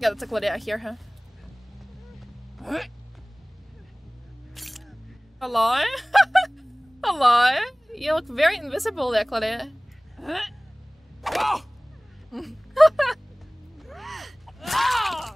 Yeah, that's a Claudia. I hear her. Hello? Hello? You look very invisible there, Claudia.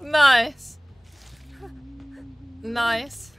nice. Nice.